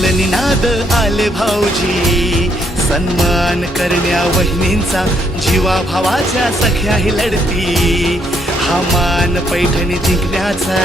निनाद आले भाऊजी. सन्मान करण्या वहिनींचा जीवा भावाच्या सख्याही लढती. हा मान पैठणी जिंकण्याचा.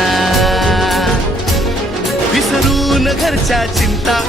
विसरून घरच्या चिंता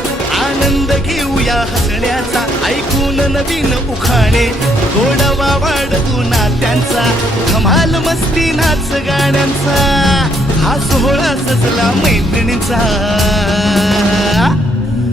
आनंद घेऊया हसण्याचा. ऐकून नवीन उखाणे गोडवा वाढवू नात्यांचा. धमाल मस्ती नाच गाण्यांचा. हा सोहळा सजला मैत्रिणीचा.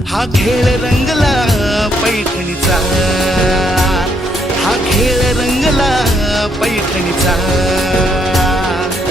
हा खेळ रंगला पैठणीचा. हा खेळ रंगला पैठणीचा.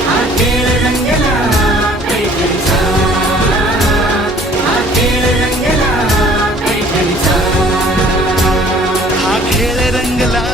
हा खेळ रंगला पैठणीचा. हा खेळ रंगला पैठणीचा. हा खेळ रंगला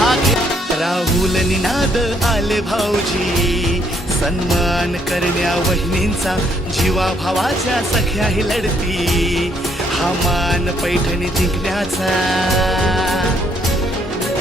हा खेळ राहुल निनाद आले भाऊजी. सन्मान करण्या वहिनींचा जीवा भावाच्या सख्याही लढती हा मान पैठणी जिंकण्याचा.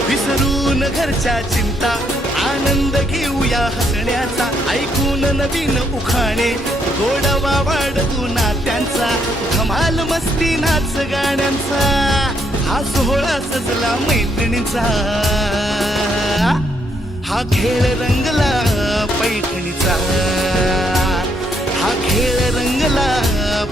विसरून घरच्या चिंता आनंद घेऊया हसण्याचा ऐकून नवीन उखाणे गोडवा वाढवू नात्यांचा धमाल मस्ती नाच गाण्यांचा हा सोहळा सजला मैत्रिणीचा. हा खेळ रंगला पैठणीचा. हा खेळ रंगला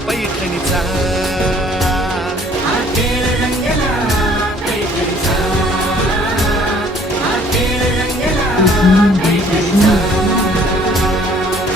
पैठणीचा.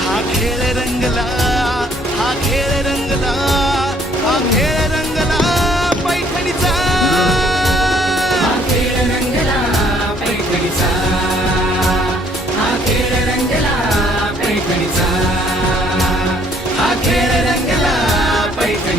हा खेळ रंगला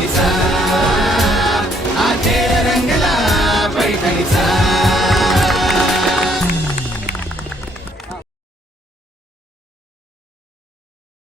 Lisa.